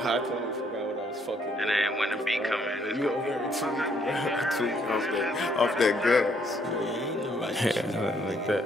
I totally forgot what I was fucking. And then when the beat come in, You over here tweaking, bro. tweaking off that, off that gas. Yeah, nothing like that.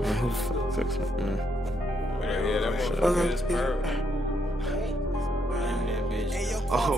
Man, who fuck texts man? Yeah, that motherfucker is purr. Oh,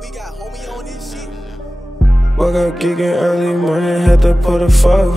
We got homie on this shit. Woke up geeking early morning, had to put a foe.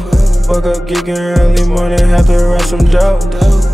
Woke up geeking early morning, had to run some dope.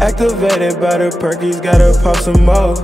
Activated by the perkies, gotta pop some more.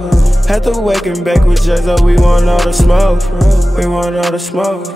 Had to wake and bake with Jezzo, we want all the smoke. We want all the smoke.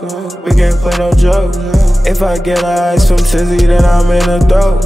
We can't play no joke. If I get eyes from Tizzy, then I'm in a throat.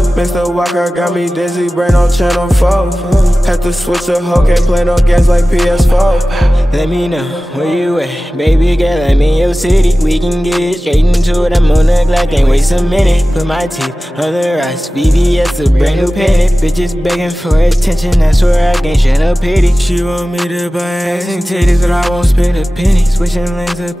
Mr. Walker got me dizzy, brain on channel 4. Had to switch a hoe, can't play no games like PS4. Let me know where you at, baby girl. I'm in your city. We can get it straight into it. I'm on the clock, ain't waste a minute. Put my teeth on the rocks. VVS, a brand new pennant. Bitches begging for attention. That's where I gain shut up pity. She want me to buy ass and titties, but I won't spend a penny. Switching lanes up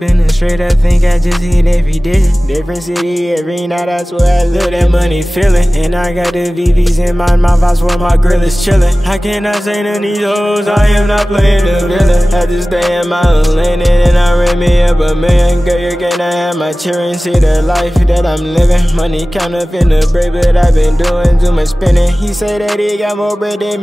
in the straight. I think I just hit every digit. Different city every night. That's where I live. that money feeling. And I got the VVs in mind. my. That's where my grill is chilling. I cannot say none of these hoes. I am not playing the villain. Had to stay in my lane and I ran me up a million. Girl, you can't have my children see the life that I'm living. Money counterfeit the bread, but I've been doing too much spending. He say that he got more bread than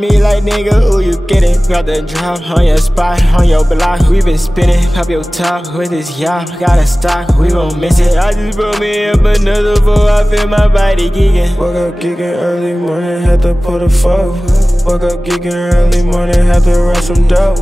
me, like nigga, who you kidding? Got the drop on your spot, on your block. We been spinning, pop your top with this yacht. Got a stock, we won't miss it. I just put me up another four, I feel my body geeking. Woke up geeking early morning, had to put a foe. Woke up geeking early morning, had to run some dough.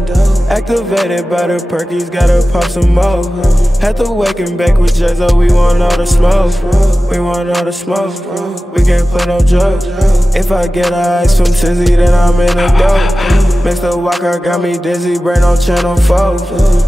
Activated by the perkies, gotta pop some more. Had to wake and bake with Jezzo, we want all the smoke. We want all the smoke. We can't play no jokes. If I get eyes from Tizzy, then I'm in a dope. Mr. Walker got me dizzy, brain on channel 4.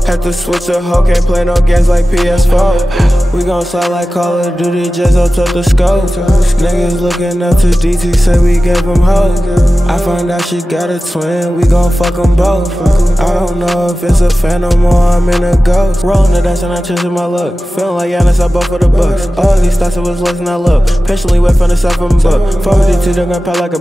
Had to switch a hoe, can't play no games like PS4. We gon' slide like Call of Duty, Jezzo took the scope. Niggas looking up to DT, say we gave him hope. I find out she got a twin, we gon' fuck them both. I don't know if it's a phantom or I'm in a ghost. Rolling the dice and I changing my look. Feeling like Giannis, I bought for the bucks. All these thoughts, it was less than I look. Patiently wait for the south buck. Fuck with DT, they're pop like a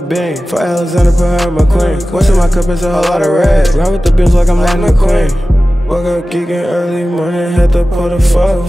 bean. For Alexander, put her in my queen. What's in my cup is a whole lot of red. Ride with the bills like I'm Lightning Queen. Woke up geeking early morning, had to put a foe.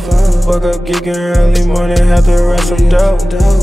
Woke up geeking early morning, had to run some dope.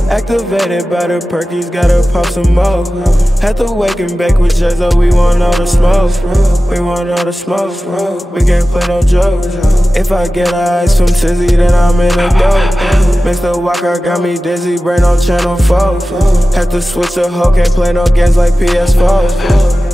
Activated by the perkies, gotta pop some more. Had to wake and bake with Jezzo, oh, we want all the smoke. We want all the smoke. We can't play no joke. If I get eyes from Tizzy, then I'm in a dope. Mr. Walker got me dizzy, brain on channel 4. Had to switch a hoe, can't play no games like PS4.